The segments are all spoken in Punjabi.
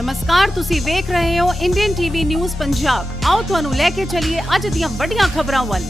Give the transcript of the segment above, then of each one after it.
ਨਮਸਕਾਰ, ਤੁਸੀਂ ਵੇਖ ਰਹੇ ਹੋ ਇੰਡੀਅਨ ਟੀਵੀ ਨਿਊਜ਼ ਪੰਜਾਬ ਆਓ ਤੁਹਾਨੂੰ ਲੈ ਕੇ ਚੱਲੀਏ ਅੱਜ ਦੀਆਂ ਵੱਡੀਆਂ ਖਬਰਾਂ ਵੱਲ।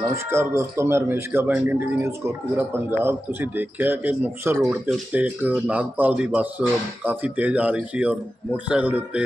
ਨਮਸਕਾਰ ਦੋਸਤੋ, ਮੈਂ Ramesh Gaba Indian TV news Kotkapura Punjab ਤੁਸੀਂ ਦੇਖਿਆ ਕਿ ਮੁਕਤਸਰ ਰੋਡ ਦੇ ਉੱਤੇ ਇੱਕ ਨਾਗਪਾਲ ਦੀ ਬੱਸ ਕਾਫੀ ਤੇਜ਼ ਆ ਰਹੀ ਸੀ ਔਰ ਮੋਟਰਸਾਈਕਲ ਦੇ ਉੱਤੇ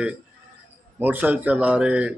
ਮੋਟਰਸਾਈਕਲ ਚਲਾ ਰਹੇ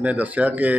ਨੇ ਦੱਸਿਆ ਕਿ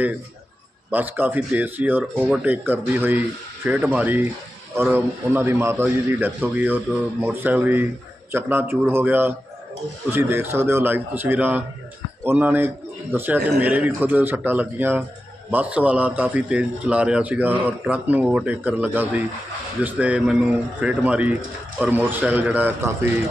ਬੱਸ ਕਾਫੀ ਤੇਜ਼ ਸੀ ਔਰ ਓਵਰਟੇਕ ਕਰਦੀ ਹੋਈ ਫੇਟ ਮਾਰੀ ਔਰ ਉਹਨਾਂ ਦੀ ਮਾਤਾ ਜੀ ਦੀ ਡੈਥ ਹੋ ਗਈ ਔਰ ਮੋਟਰਸਾਈਕਲ ਵੀ ਚਕਨਾਚੂਰ ਹੋ ਗਿਆ। ਤੁਸੀਂ ਦੇਖ ਸਕਦੇ ਹੋ ਲਾਈਵ ਤਸਵੀਰਾਂ। ਉਹਨਾਂ ਨੇ ਦੱਸਿਆ ਕਿ ਮੇਰੇ ਵੀ ਖੁਦ ਸੱਟਾਂ ਲੱਗੀਆਂ। ਬੱਸ ਵਾਲਾ ਕਾਫੀ ਤੇਜ਼ ਚਲਾ ਰਿਹਾ ਸੀਗਾ ਔਰ ਟਰੱਕ ਨੂੰ ਓਵਰਟੇਕ ਕਰਨ ਲੱਗਾ ਸੀ ਜਿਸ ਤੇ ਮੈਨੂੰ ਫੇਟ ਮਾਰੀ ਔਰ ਮੋਟਰਸਾਈਕਲ ਜਿਹੜਾ ਕਾਫੀ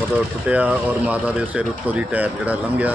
ਮਤਲਬ ਟੁੱਟਿਆ ਔਰ ਮਾਤਾ ਦੇ ਸਿਰ ਉੱਤੋਂ ਦੀ ਟਾਇਰ ਜਿਹੜਾ ਲੰਘ ਗਿਆ।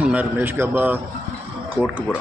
ਮੈਂ ਰਮੇਸ਼ ਗੱਬਾ, ਕੋਟਕਪੁਰਾ।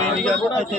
ਮੇਰੀ ਗੱਲ ਥੋੜਾ ਇੱਥੇ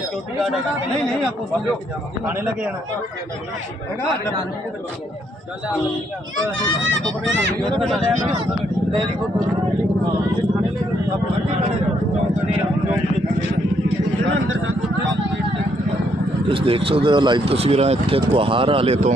ਤੁਸੀਂ ਦੇਖ ਸਕਦੇ ਹੋ ਲਾਈਵ ਤਸਵੀਰਾਂ ਇੱਥੇ ਕੁਹਾਰ ਵਾਲੇ ਤੋਂ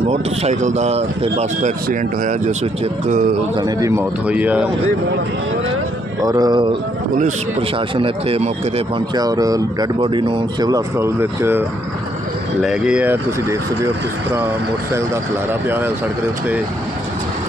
ਮੋਟਰਸਾਈਕਲ ਦਾ ਤੇ ਬੱਸ ਦਾ ਐਕਸੀਡੈਂਟ ਹੋਇਆ ਜਿਸ ਵਿੱਚ ਇੱਕ ਜਣੇ ਦੀ ਮੌਤ ਹੋਈ ਹੈ। ਔਰ ਪੁਲਿਸ ਪ੍ਰਸ਼ਾਸਨ ਇੱਥੇ ਮੌਕੇ ਤੇ ਪਹੁੰਚਿਆ ਔਰ ਡੈੱਡ ਬੋਡੀ ਨੂੰ ਸਿਵਲ ਹਸਪਤਾਲ ਵਿੱਚ ਲੈ ਗਏ ਹੈ ਤੁਸੀਂ ਦੇਖ ਸਕਦੇ ਹੋ ਕਿਸ ਤਰ੍ਹਾਂ ਮੋਟਰਸਾਈਕਲ ਦਾ ਖਲਾਰਾ ਪਿਆ ਹੋਇਆ ਸੜਕ ਦੇ ਉੱਤੇ।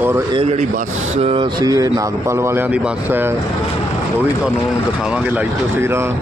ਔਰ ਇਹ ਜਿਹੜੀ ਬੱਸ ਸੀ, ਇਹ ਨਾਗਪਾਲ ਵਾਲਿਆਂ ਦੀ ਬੱਸ ਹੈ। ਉਹ ਵੀ ਤੁਹਾਨੂੰ ਦਿਖਾਵਾਂਗੇ ਲਾਈਵ ਤਸਵੀਰਾਂ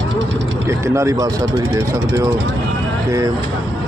ਕਿ ਕਿੰਨਾ ਦੀ ਬੱਸ ਹੈ। ਤੁਸੀਂ ਦੇਖ ਸਕਦੇ ਹੋ ਕਿ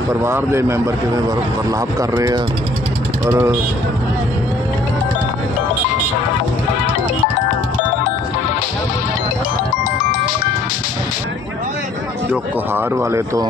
ਪਰਿਵਾਰ ਦੇ ਮੈਂਬਰ ਕਿਵੇਂ ਵਰ- ਵਰਲਾਪ ਕਰ ਰਹੇ ਆ। ਔਰ ਜੋ ਕੁਹਾਰ ਵਾਲੇ ਤੋਂ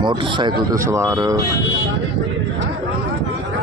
ਮੋਟਰਸਾਈਕਲ ਤੇ ਸਵਾਰ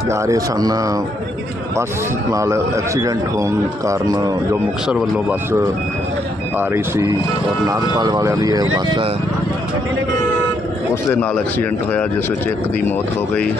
ਜਾ ਰਹੇ ਸਨ, ਬੱਸ ਨਾਲ ਐਕਸੀਡੈਂਟ ਹੋਣ ਕਾਰਨ ਜੋ ਮੁਕਸਰ ਵੱਲੋਂ ਬੱਸ ਆ ਰਹੀ ਸੀ, ਔਰ ਨਾਗਪਾਲ ਵਾਲਿਆਂ ਦੀ ਇਹ ਬੱਸ ਹੈ, ਉਸ ਦੇ ਨਾਲ ਐਕਸੀਡੈਂਟ ਹੋਇਆ, ਜਿਸ ਵਿੱਚ ਇੱਕ ਦੀ ਮੌਤ ਹੋ ਗਈ,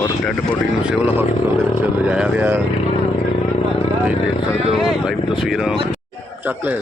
ਔਰ ਡੈੱਡ ਬੋਡੀ ਨੂੰ ਸਿਵਲ ਹਸਪਤਾਲ ਦੇ ਵਿੱਚ ਲਿਜਾਇਆ ਗਿਆ ਤੁਸੀਂ ਦੇਖ ਸਕਦੇ ਹੋ ਲਾਈਵ ਤਸਵੀਰਾਂ। ਚੱਕ ਲੈ।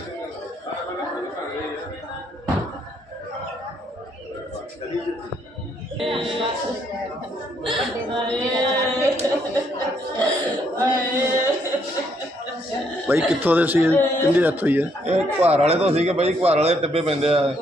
ਬਾਈ ਕਿੱਥੋਂ ਦੇ ਸੀ? ਕਿੰਦੀ ਡੈਥ ਹੋਈ ਹੈ? ਇਹ ਘੁਆਰ ਵਾਲੇ ਤੋਂ ਸੀਗੇ ਬਾਈ ਘੁਆਰ ਵਾਲੇ ਟਿੱਬੇ ਪੈਂਦੇ ਆ।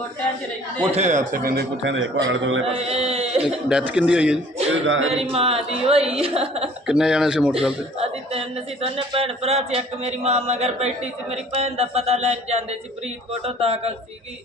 ਕੋਠੇ ਆ ਉੱਥੇ ਪੈਂਦੇ ਕੋਠਿਆਂ ਦੇ ਘੁਆਰ ਵਾਲੇ ਤੋਂ ਅਗਲੇ ਪਾਸੇ। ਡੈਥ ਕਿੰਦੀ ਹੋਈ ਹੈ ਜੀ? ਇਹ ਗਾ- ਮੇਰੀ ਮਾਂ ਦੀ ਹੋਈ ਆ। ਕਿੰਨੇ ਜਾਣੇ ਸੀ ਮੋਟਰਸਾਈਕਲ ਤੇ? ਤਿੰਨ ਸੀ ਦੋਨੇ ਭੈਣ ਭਰਾ ਸੀ ਇੱਕ ਮੇਰੀ ਮਾਂ ਮਗਰ ਬੈਠੀ ਸੀ ਮੇਰੀ ਭੈਣ ਦਾ ਪਤਾ ਲੈਣ ਜਾਂਦੇ ਸੀ ਫਰੀਦਕੋਟ ਦਾਖਲ ਸੀਗੀ।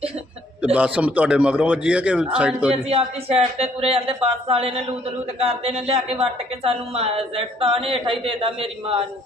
ਤੇ ਬੱਸ ਤੁਹਾਡੇ ਮਗਰੋਂ ਵੱਜੀ ਹੈ ਕਿ ਸਾਈਡ ਤੋਂ ਹਾਂਜੀ ਜੀ? ਅਸੀਂ ਆਪਦੀ ਸਾਈਡ ਤੇ ਤੁਰੇ ਜਾਂਦੇ ਬੱਸ ਵਾਲੇ ਨੇ ਲੂਤ ਲੂਤ ਕਰਦੇ ਨੇ ਲਿਆ ਕੇ ਵੱਟ ਕੇ ਸਾਨੂੰ ਜ਼ੈਟ ਤਾਂ ਨੇ ਹੇਠਾਂ ਹੀ ਦੇਦਾ ਮੇਰੀ ਮਾਂ ਨੂੰ।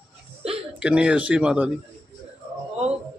ਕਿੰਨੀ ਏਜ ਸੀ ਮਾਤਾ ਦੀ? ਉਹ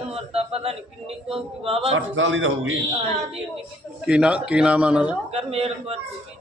ਉਮਰ ਦਾ ਪਤਾ ਨਹੀਂ ਕਿੰਨੀ ਕੋ ਵਾਵਾ 60 ਸਾਲ ਦੀ ਤਾਂ ਹੋਊਗੀ। ਹਾਂਜੀ ਇੰਨੀ ਕੁ ਕੀ ਨਾ ਕੀ ਨਾਮ ਆ ਉਹਨਾਂ ਦਾ? ਕੌਰ ਸੀਗੀ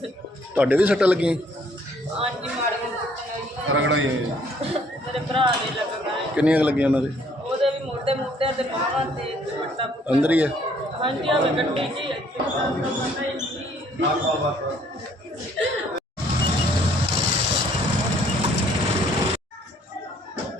ਜੀ। ਤੁਹਾਡੇ ਵੀ ਸੱਟਾਂ ਲੱਗੀਆਂ ਹਾਂਜੀ ਮਾੜੇ ਮੋਟੇ ਰਗੜਾ ਹੀ ਹੈ ਮੇਰੇ ਭਰਾ ਦੇ ਲੱਗਣਾ ਹੈ ਕਿੰਨੀਆਂ ਕੁ ਲੱਗੀਆਂ ਉਹਨਾਂ ਦੇ? ਉਹਦੇ ਵੀ ਮੋਢੇ ਮੋਢਿਆਂ ਤੇ ਬਾਹਾਂ ਤੇ ਦੁਪੱਟਾ ਪੁੱਟਾ। ਅੰਦਰ ਹੀ ਹੈ ਹਾਂਜੀ ਆ ਗੱਡੀ ਜੀ ਇੱਥੇ। ਤਾਂ ਪਤਾ ਹੀ ਨਹੀਂ।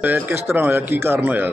ਤੇ ਕਿਸ ਤਰ੍ਹਾਂ ਹੋਇਆ? ਕੀ ਕਾਰਨ ਹੋਇਆ?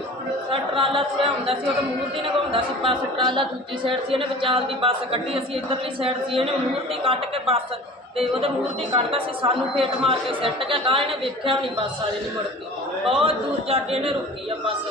ਹੁੰਦਾ ਸੀ ਉਹ ਤਾਂ ਮੂਰਤੀ ਘੁੰਮਦਾ ਸੀ ਬੱਸ ਟਰਾਲਾ ਦੂਜੀ ਸਾਈਡ ਸੀ ਇਹਨੇ ਵਿਚਾਲ ਦੀ ਬੱਸ ਕੱਢੀ ਅਸੀਂ ਇੱਧਰਲੀ ਸਾਈਡ ਸੀ ਇਹਨੇ ਮੂਰਤੀ ਕੱਢ ਕੇ ਬੱਸ ਤੇ ਉਹਦੇ ਮੂਰਤੀ ਕੱਢਦਾ ਸੀ ਸਾਨੂੰ ਫੇਟ ਮਾਰ ਕੇ ਸਿੱਟ ਗਿਆ ਗਾਂ ਇਹਨੇ ਵੇਖਿਆ ਨਹੀਂ ਬੱਸ ਵਾਲੇ ਨੇ ਮੁੜ ਕੇ। ਬਹੁਤ ਦੂਰ ਜਾ ਕੇ ਇਹਨੇ ਰੁਕੀ ਆ ਬੱਸ।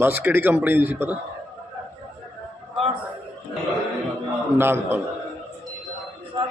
ਬੱਸ ਕਿਹੜੀ ਕੰਪਨੀ ਦੀ ਸੀ ਪਤਾ? ਬੱਸ ਨਾਗਪਾਲ।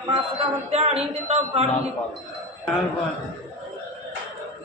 ਬੱਸ ਦਾ ਹੁਣ ਧਿਆਨ ਹੀ ਨਹੀਂ ਦਿੱਤਾ ਫੜ ਲਈ।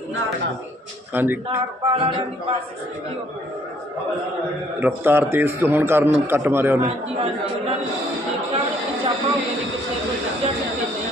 ਹਾਂਜੀ। ਨਾਗਪਾਲ ਵਾਲਿਆਂ ਦੀ ਬੱਸ ਸੀਗੀ ਉਹ ਰਫਤਾਰ ਤੇਜ਼ ਹੋਣ ਕਾਰਨ ਕੱਟ ਮਾਰਿਆ ਉਹਨੇ। ਹਾਂਜੀ ਹਾਂਜੀ ਉਹਨਾਂ ਨੇ ਦੇਖਿਆ ਕਿ ਚਾਪਾ ਹੋ ਗਏ ਕਿੱਥੇ ਕੋਈ ਲੱਗਿਆ ਕਿੱਥੇ ਨਹੀਂ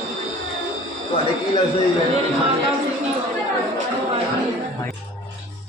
ਤੁਹਾਡੇ ਕੀ ਲੱਗਦਾ ਮੇਰੀ ਮਾਤਾ ਸੀਗੀ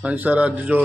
ਹਾਂਜੀ ਸਰ, ਅੱਜ ਜੋ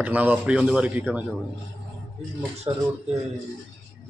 ਘਟਨਾ ਵਾਪਰੀ, ਉਹਦੇ ਬਾਰੇ ਕੀ ਕਹਿਣਾ ਚਾਹੋਗੇ? ਇਹ ਮੁਕਤਸਰ ਰੋਡ ਤੇ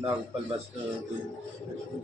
ਨਾਗਪਲ ਬੱਸ ਤੇ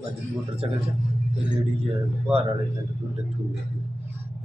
ਅੱਜ ਮੋਟਰਸਾਈਕਲ 'ਚ ਤੇ ਲੇਡੀ ਹੈ ਘੁਆਰ ਵਾਲੇ ਪਿੰਡ ਤੋਂ ਡੈਥ ਹੋ ਗਈ।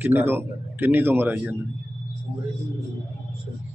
ਕਿੰਨੀ ਕੁ ਕਿੰਨੀ ਕੁ ਉਮਰ ਹੈ ਜੀ ਇਹਨਾਂ ਦੀ? ਉਮਰ ਇਹਦੀ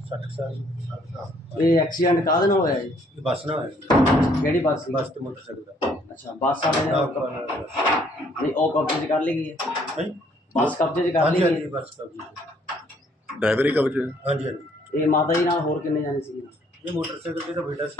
60 ਸਾਲ 60 ਸਾਲ ਇਹ ਐਕਸੀਡੈਂਟ ਕਾਹਦੇ ਨਾਲ ਹੋਇਆ ਜੀ? ਇਹ ਬੱਸ ਨਾ ਹੋਇਆ ਕਿਹੜੀ ਬੱਸ ਸੀ? ਬੱਸ ਤੇ ਮੋਟਰਸਾਈਕਲ ਦਾ। ਅੱਛਾ ਬੱਸ ਵਾਲੇ ਨੇ ਉਹ। ਨਹੀਂ ਉਹ ਕਬਜ਼ੇ 'ਚ ਕਰ ਲਈ ਗਈ ਹੈ? ਹੈਂ? ਬੱਸ ਕਬਜ਼ੇ 'ਚ ਕਰ ਹਾਂਜੀ ਲਈ ਗਈ ਹਾਂਜੀ ਹੈ? ਬੱਸ ਕਬਜੀ ਡਰਾਈਵਰ ਹੀ ਕਬਜ ਹਾਂਜੀ ਹਾਂਜੀ। ਇਹ ਮਾਤਾ ਜੀ ਨਾਲ ਹੋਰ ਕਿੰਨੇ ਜਾਣੇ ਸੀ ਇਹ ਮੋਟਰਸਾਈਕਲ ਤੇ ਤਾਂ ਬੇਟਾ ਸੀ।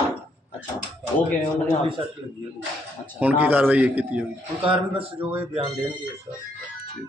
ਅੱਛਾ ਉਹ ਕਿਵੇਂ ਉਹਨਾਂ ਦੇ ਉਹਦੀ ਸੱਟ ਲੱਗੀ ਉਹਦੀ ਅੱਛਾ। ਹੁਣ ਕੀ ਕਾਰਵਾਈ ਕੀਤੀ ਜਾਊਗੀ ਹੁਣ ਕਾਰ ਵੀ ਬਸ ਜੋ ਇਹ ਬਿਆਨ ਦੇਣਗੇ ਇਸ ਵਾਸਤੇ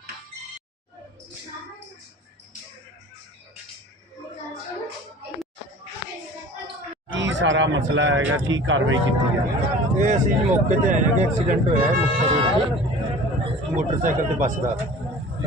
ਸਾਰਾ ਮਸਲਾ ਹੈਗਾ ਕੀ ਕਾਰਵਾਈ ਕੀਤੀ ਜਾਵੇ ਇਹ ਅਸੀਂ ਜੀ ਮੌਕੇ ਤੇ ਆਏ ਹਾਂ ਕਿ ਐਕਸੀਡੈਂਟ ਹੋਇਆ ਹੈ ਮੁਕਤਸਰ ਤੇ ਮੋਟਰਸਾਈਕਲ ਤੇ ਬੱਸ ਦਾ।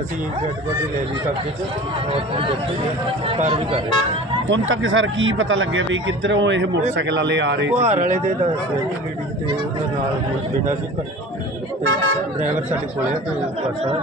ਅਸੀਂ ਡੈਡ ਬੋਡੀ ਲੈ ਲਈ ਕਬਜ਼ੇ 'ਚ ਔਰ ਪੂਰੀ ਦੇਖੀ ਕਾਰ ਵੀ ਕਰ ਰਹੇ ਹਾਂ। ਹੁਣ ਤੱਕ ਸਰ ਕੀ ਪਤਾ ਲੱਗਿਆ ਵੀ ਕਿੱਧਰੋਂ ਇਹ ਮੋਟਰਸਾਈਕਲ ਵਾਲੇ ਆ ਰਹੇ ਘੁਹਾਰ ਸੀ ਵਾਲੇ ਦੇ ਦੱਸਦੇ ਜੀ ਲੇਡੀ ਤੇ ਉਹਦੇ ਨਾਲ ਬੇਟਾ ਸੀ ਘਰ। ਤੇ ਡਰਾਈਵਰ ਸਾਡੇ ਕੋਲੇ ਹੈ ਤੇ ਬੱਸ ਆ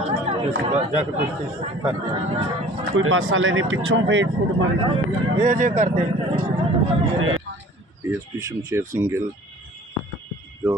ਬਾ- ਜਾ ਕੇ ਕਰਦੇ ਹਾਂ। ਕੋਈ ਬੱਸ ਵਾਲੇ ਨੇ ਪਿੱਛੋਂ ਫੇਟ ਫੁੱਟ ਮਾਰੀ? ਇਹ ਜੇ ਕਰਦੇ ਡੀਐਸਪੀ ਸ਼ਮਸ਼ੇਰ ਸਿੰਘ ਗਿੱਲ ਜੋ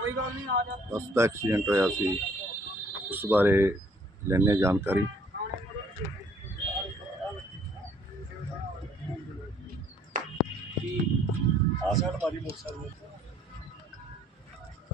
ਕੋਈ ਗੱਲ ਨਹੀਂ ਆ ਜਾ। ਬੱਸ ਦਾ ਐਕਸੀਡੈਂਟ ਹੋਇਆ ਸੀ ਉਸ ਬਾਰੇ ਲੈਣੇ ਜਾਣਕਾਰੀ।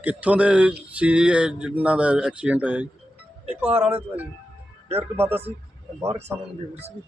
ਕਿੱਥੋਂ ਦੇ ਸੀ ਇਹ ਜਿਨ੍ਹਾਂ ਦਾ ਐਕਸੀਡੈਂਟ ਹੋਇਆ ਜੀ? ਇੱਕ ਹਾਰ ਵਾਲੇ ਤੋਂ ਹੈ ਜੀ। ਫੇਰ ਕਿ ਮਾਤਾ ਸੀ ਬਾਹਰ ਨੂੰ ਡਿਲੀਵਰੀ ਸੀ।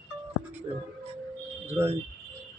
ਤੇ ਜਿਹੜਾ ਇਹ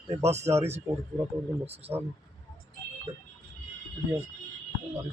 ਇਹ ਬੱਸ ਜਾ ਰਹੀ ਸੀ ਕੋਟਪੂਰਾ ਤੋਂ ਮੁਕਤਸਰ ਸਾਹਿਬ ਨੂੰ। ਤੇ ਜਿਹੜੀਆਂ ਮਾਰੀ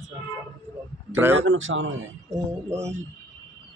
ਡਰਾਈਵਰ ਕੁ ਨੁਕਸਾਨ ਹੋਇਆ ਉਹ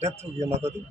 ਡੈਥ ਹੋ ਗਈ ਹੈ ਮਾਤਾ ਦੀ।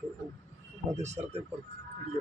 ਤੇ ਉਹ ਉਹਨਾਂ ਦੇ ਸਿਰ ਦੇ ਉੱਪਰ ਜਿਹੜੀ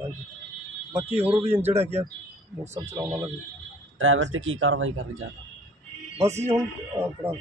ਲੱਗੀ ਬਾਕੀ ਹੋਰ ਵੀ ਇੰਜਰਡ ਹੈਗੇ ਆ ਮੋਟਰਸਾਈਕਲ ਚਲਾਉਣ ਵਾਲਾ ਵੀ। ਡਰਾਈਵਰ ਤੇ ਕੀ ਕਾਰਵਾਈ ਕਰਨੀ ਚਾਹੁੰਦਾ ਬਸ ਜੀ ਹੁਣ ਆਪਣਾ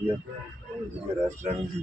ਜਿਹੜੇ ਰੈਸਟੋਰੈਂਟ ਦੀ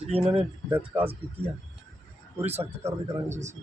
ਜਿਹੜੀ ਇਹਨਾਂ ਨੇ ਡੈਥ ਕਾਜ਼ ਕੀਤੀ ਆ ਪੂਰੀ ਸਖਤ ਕਾਰਵਾਈ ਕਰਾਂਗੇ ਜੀ ਅਸੀਂ।